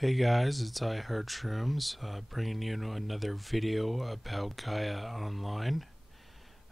Hey guys, it's I Heart Shrooms, uh, bringing you another video about Gaia Online.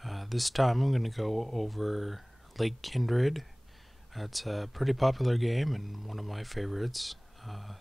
Uh, this time I'm going to go over Lake Kindred. It's a pretty popular game and one of my favorites. Uh,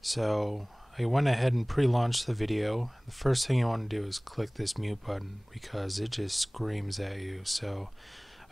so I went ahead and pre-launched the video. The first thing you want to do is click this mute button because it just screams at you. So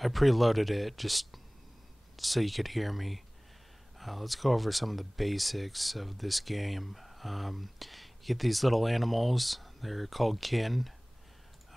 I preloaded it just so you could hear me. Uh, let's go over some of the basics of this game. Um, you get these little animals. They're called kin.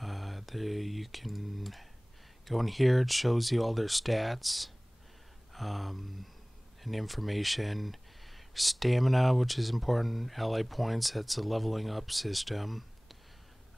Uh, they, you can go in here. It shows you all their stats um, and information. Stamina, which is important. Ally points. That's a leveling up system.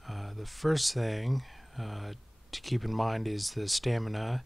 Uh, the first thing uh, to keep in mind is the stamina.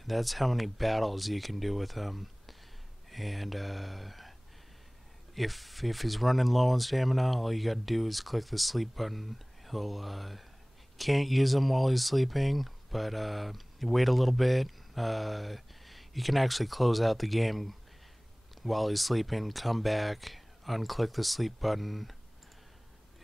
And that's how many battles you can do with them and uh, if if he's running low on stamina, all you got to do is click the sleep button. He'll uh, can't use him while he's sleeping, but uh, you wait a little bit. Uh, you can actually close out the game while he's sleeping. Come back, unclick the sleep button,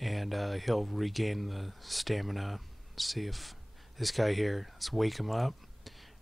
and uh, he'll regain the stamina. see if this guy here. Let's wake him up.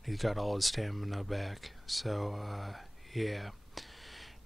He's got all his stamina back. So uh, yeah.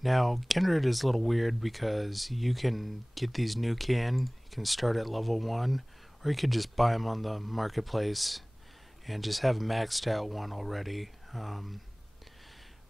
Now, Kindred is a little weird because you can get these new kin, you can start at level 1, or you could just buy them on the marketplace and just have maxed out one already. Um,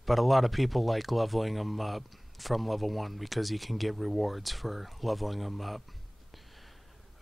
but a lot of people like leveling them up from level 1 because you can get rewards for leveling them up.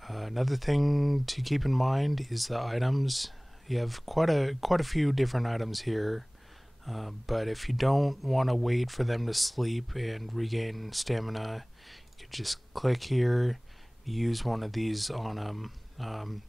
Uh, another thing to keep in mind is the items. You have quite a quite a few different items here. Uh, but if you don't want to wait for them to sleep and regain stamina, you can just click here, use one of these on them. Um,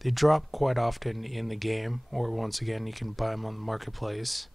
they drop quite often in the game, or once again, you can buy them on the marketplace.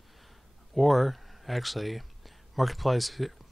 Or, actually, marketplace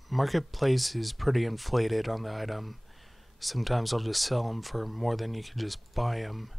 marketplace is pretty inflated on the item. Sometimes I'll just sell them for more than you could just buy them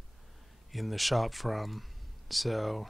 in the shop from. So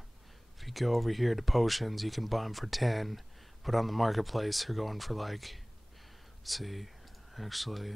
if you go over here to potions, you can buy them for 10, but on the marketplace, they're going for like, see, actually,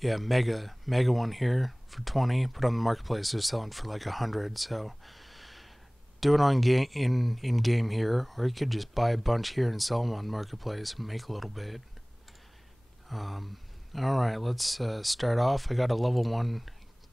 yeah, mega, mega one here for 20, but on the marketplace, they're selling for like 100, so do it on game in in game here, or you could just buy a bunch here and sell them on marketplace and make a little bit. Um, all right, let's uh, start off. I got a level one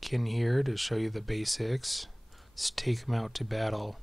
kin here to show you the basics. Let's take them out to battle.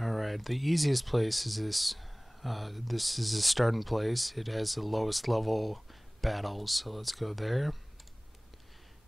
Alright, the easiest place is this. Uh, this is the starting place. It has the lowest level battles, so let's go there.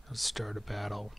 Let's start a battle.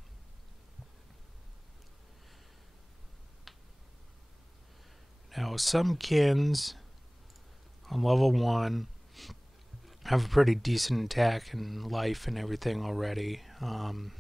Now, some kins on level 1 have a pretty decent attack and life and everything already. Um,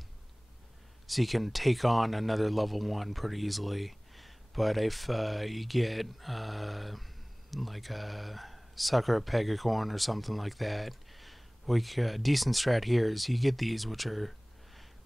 so you can take on another level one pretty easily. But if uh, you get uh, like a Sakura Pegacorn or something like that, we a decent strat here is you get these, which are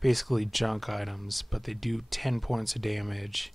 basically junk items, but they do 10 points of damage.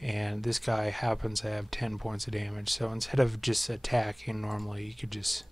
And this guy happens to have 10 points of damage, so instead of just attacking normally, you could just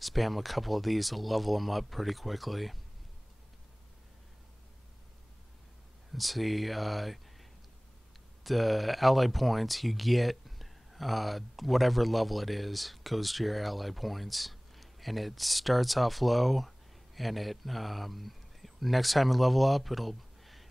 spam a couple of these to level them up pretty quickly. Let's see, uh, the ally points you get, uh, whatever level it is, goes to your ally points. And it starts off low, and it um, next time you level up, it'll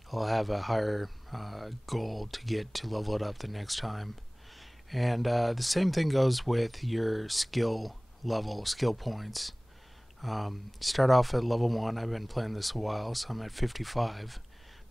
it'll have a higher uh, goal to get to level it up the next time. And uh, the same thing goes with your skill level, skill points. Um, start off at level 1. I've been playing this a while, so I'm at 55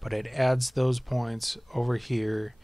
but it adds those points over here.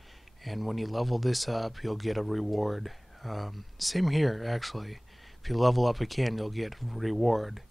And when you level this up you'll get a reward. Um, same here actually. If you level up a kin you'll get reward.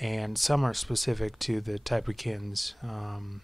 And some are specific to the type of kins. Um,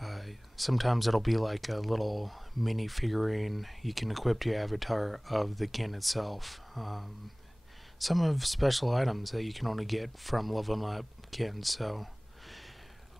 uh, sometimes it'll be like a little mini figurine. You can equip to your avatar of the kin itself. Um, some of special items that you can only get from leveling up kin so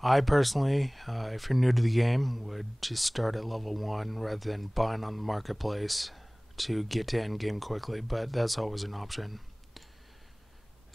I personally, uh, if you're new to the game, would just start at level 1 rather than buying on the marketplace to get to end game quickly, but that's always an option.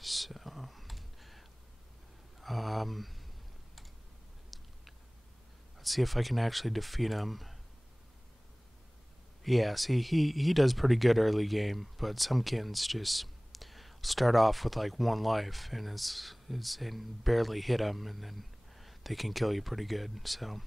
So, um, let's see if I can actually defeat him. Yeah, see, he, he does pretty good early game, but some kins just start off with like one life and it's, it's and barely hit him and then they can kill you pretty good. So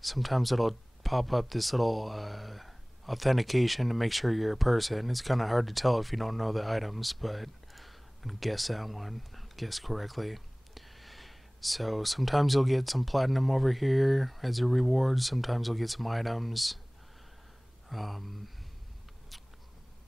sometimes it'll pop up this little uh, authentication to make sure you're a person. It's kind of hard to tell if you don't know the items, but guess that one, guess correctly. So sometimes you'll get some platinum over here as a reward. Sometimes you'll get some items. Um,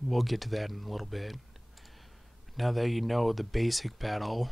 we'll get to that in a little bit. Now that you know the basic battle,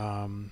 um,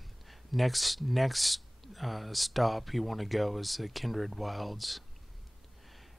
next next uh, stop you want to go is the Kindred Wilds,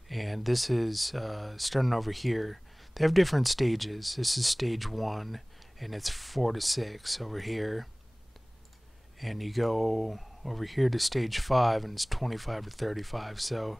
and this is uh, starting over here. They have different stages. This is stage one, and it's four to six over here. And you go over here to stage five, and it's 25 to 35. So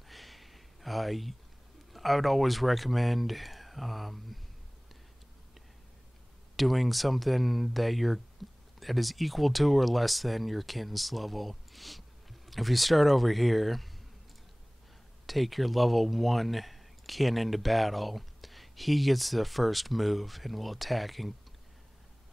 uh, I would always recommend um, doing something that you're that is equal to or less than your kin's level. If you start over here, take your level 1 kin into battle, he gets the first move and will attack and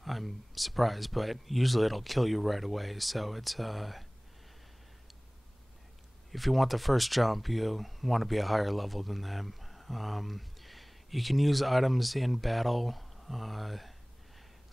I'm surprised, but usually it'll kill you right away. So it's uh if you want the first jump, you want to be a higher level than them. Um, you can use items in battle. Uh,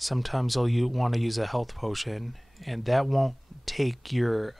sometimes you'll want to use a health potion, and that won't take your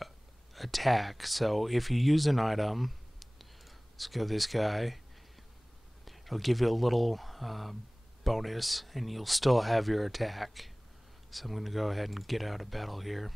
attack. So if you use an item, let's go this guy, it'll give you a little uh, bonus, and you'll still have your attack. So I'm going to go ahead and get out of battle here.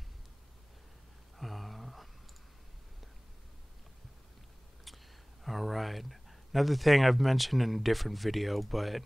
Uh, Alright. Another thing I've mentioned in a different video, but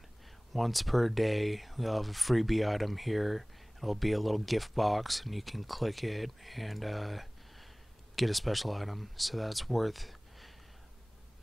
once per day we'll have a freebie item here. It'll be a little gift box and you can click it and uh, get a special item. So that's worth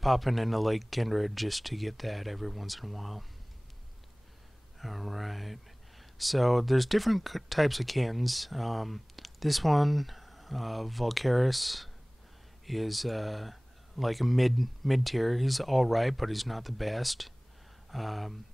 popping into Lake Kindred just to get that every once in a while. Alright. So there's different types of kins. Um, this one, uh, is uh, like a mid mid tier. He's all right, but he's not the best. Um,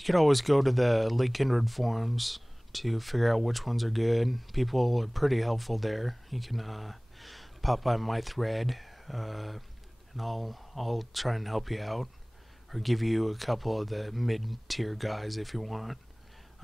you could always go to the Lake Kindred forums to figure out which ones are good. People are pretty helpful there. You can uh, pop by my thread, uh, and I'll I'll try and help you out, or give you a couple of the mid tier guys if you want.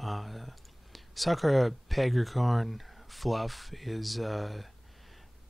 Uh, Sakura Pegacorn Fluff is uh,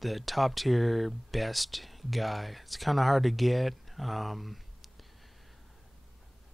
the top tier best guy. It's kind of hard to get. Um,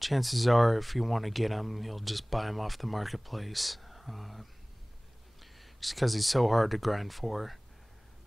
chances are, if you want to get him, you'll just buy him off the marketplace. Uh, just because he's so hard to grind for.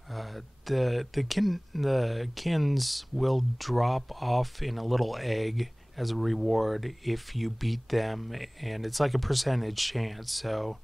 Uh, the the kin the kins will drop off in a little egg as a reward if you beat them, and it's like a percentage chance. So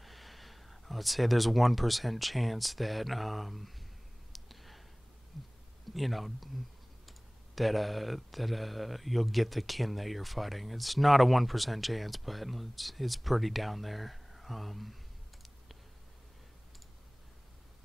let's say there's one percent chance that um, you know that uh that uh you'll get the kin that you're fighting. It's not a one percent chance, but it's it's pretty down there. Um,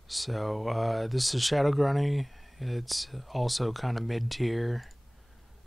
so uh, this is Shadow Grunny. It's also kind of mid tier.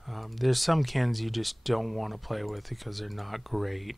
Um, there's some kins you just don't want to play with because they're not great.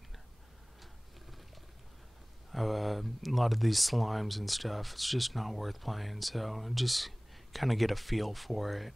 Uh, a lot of these slimes and stuff, it's just not worth playing. So just kind of get a feel for it.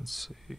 Let's see.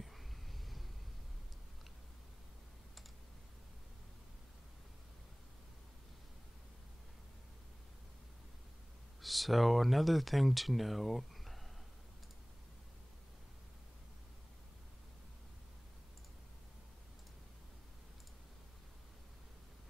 So another thing to note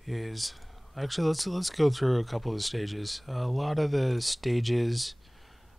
is actually let's let's go through a couple of stages. a lot of the stages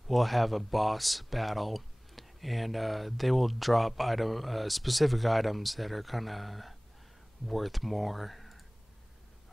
will have a boss battle, and uh, they will drop item uh, specific items that are kind of worth more.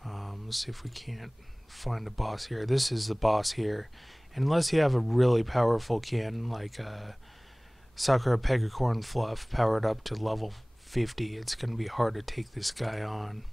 Um, let's see if we can't find a boss here. This is the boss here, unless you have a really powerful kin like uh, Sakura Pegacorn Fluff powered up to level 50, it's going to be hard to take this guy on.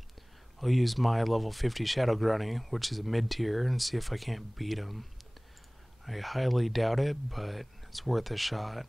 I'll use my level 50 Shadow Grunny, which is a mid tier, and see if I can't beat him. I highly doubt it, but it's worth a shot.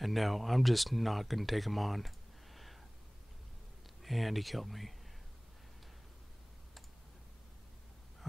And no, I'm just not going to take him on. And he killed me.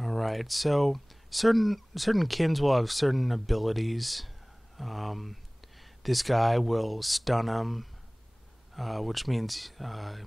Alright, so certain certain kins will have certain abilities. Um, this guy will stun him, uh, which means uh,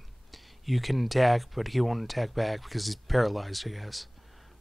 you can attack, but he won't attack back because he's paralyzed, I guess.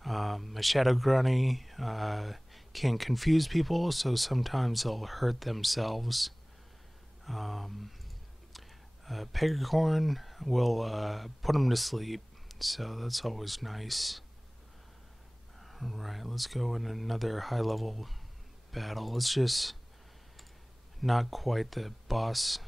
Um, a Shadow Grunny uh, can confuse people, so sometimes they'll hurt themselves. Um, uh, Pegacorn will uh, put them to sleep, so that's always nice. Alright, let's go in another high level battle. Let's just not quite the boss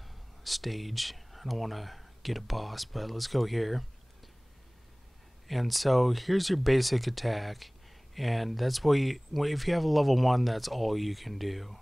stage. I don't want to get a boss, but let's go here. And so here's your basic attack. And that's what you, if you have a level 1, that's all you can do.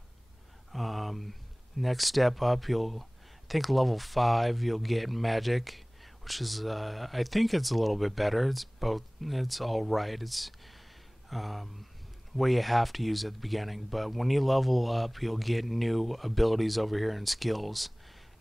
Um, next step up, you'll, I think level 5, you'll get magic, which is, uh, I think it's a little bit better. It's both, it's alright. It's um, what you have to use at the beginning. But when you level up, you'll get new abilities over here and skills.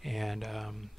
And um,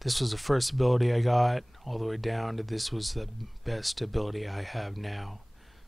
this was the first ability I got all the way down to this was the best ability I have now.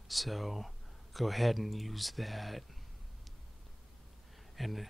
So go ahead and use that. And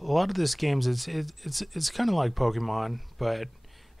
a lot of this games it's it, it's it's kind of like Pokemon, but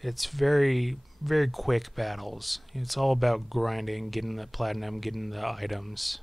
it's very very quick battles. It's all about grinding, getting the platinum, getting the items.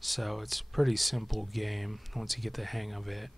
So it's a pretty simple game once you get the hang of it.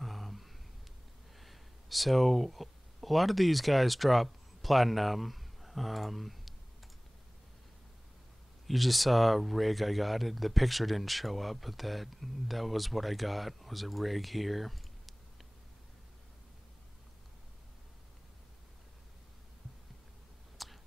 Um, so a lot of these guys drop platinum. Um, you just saw a rig I got. The picture didn't show up, but that that was what I got. Was a rig here.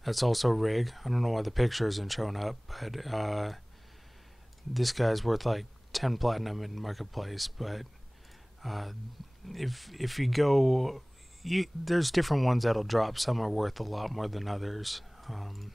That's also rig. I don't know why the picture isn't showing up, but uh, this guy's worth like 10 platinum in marketplace. But uh, if if you go, you, there's different ones that'll drop. Some are worth a lot more than others. Um,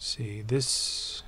see this.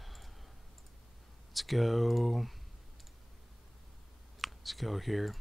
Let's go. Let's go here.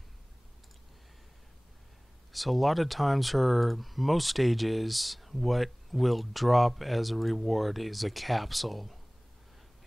So a lot of times for most stages, what will drop as a reward is a capsule.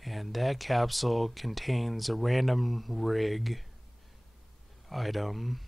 And that capsule contains a random rig item.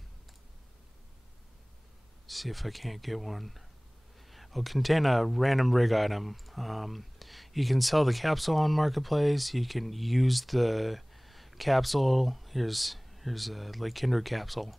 see if I can't get one. It'll contain a random rig item. Um, you can sell the capsule on marketplace. You can use the capsule. Here's here's a Lake Kindred capsule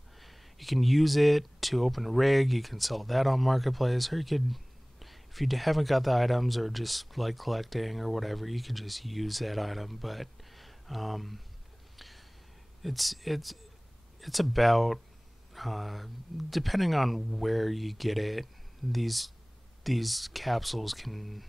you can use it to open a rig. You can sell that on marketplace, or you could, if you haven't got the items or just like collecting or whatever, you could just use that item. But um, it's it's it's about uh, depending on where you get it. These these capsules can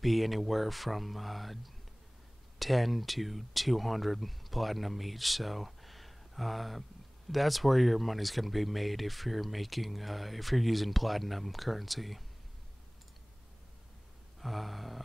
be anywhere from uh, 10 to 200 platinum each. So uh, that's where your money's going to be made if you're making uh, if you're using platinum currency. Uh,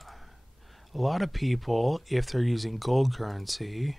a lot of people, if they're using gold currency,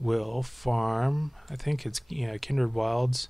will farm. I think it's you know Kindred Wilds.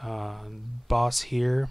Uh, boss here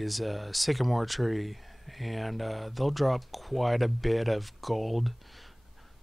is a sycamore tree, and uh, they'll drop quite a bit of gold.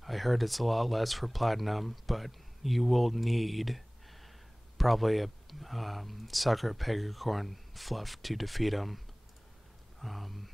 I heard it's a lot less for platinum, but you will need probably a um, Sakura Pegacorn fluff to defeat them. Um,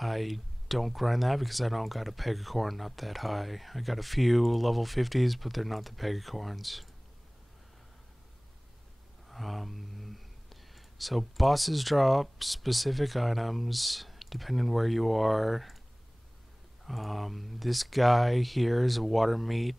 I don't grind that because I don't got a Pegacorn up that high. I got a few level 50s, but they're not the Pegacorns. Um, so bosses drop specific items depending where you are. Um, this guy here is a water meat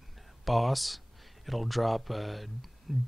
boss. It'll drop a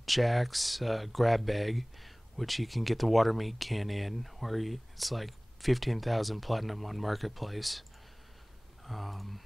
Jack's uh, grab bag, which you can get the water meat can in, where you, it's like 15,000 platinum on Marketplace. Um,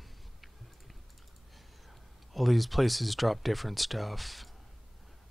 all these places drop different stuff.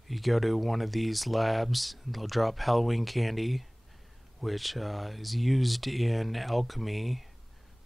You go to one of these labs, they'll drop Halloween candy, which uh, is used in alchemy,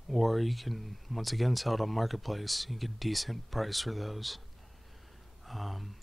or you can once again sell it on Marketplace. You get a decent price for those. Um,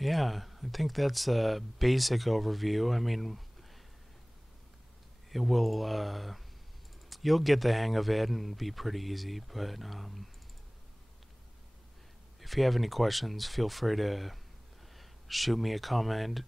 yeah, I think that's a basic overview. I mean, it will. Uh, you'll get the hang of it and be pretty easy. But um, if you have any questions, feel free to shoot me a comment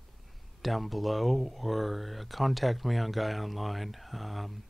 down below or contact me on Gaia Online. Um,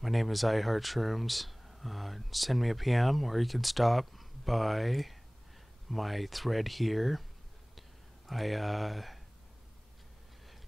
my name is iHeartShrooms. Uh, send me a PM or you can stop by my thread here. I uh,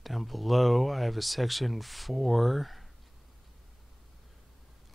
down below I have a section for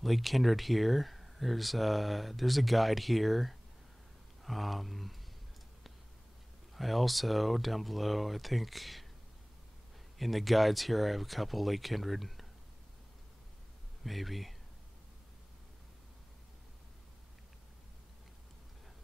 Lake Kindred here. There's a there's a guide here. Um, I also down below I think in the guides here I have a couple Lake Kindred maybe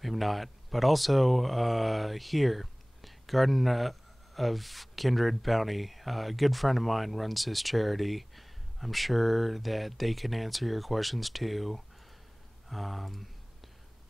maybe not but also uh, here Garden uh, of Kindred Bounty. Uh, a good friend of mine runs this charity. I'm sure that they can answer your questions too. Um,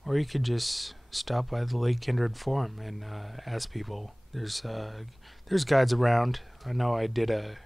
or you could just stop by the Lake Kindred Forum and uh, ask people. There's uh, there's guides around. I know I did a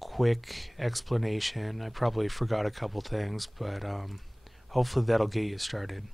quick explanation. I probably forgot a couple things, but um, hopefully that'll get you started.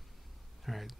All right.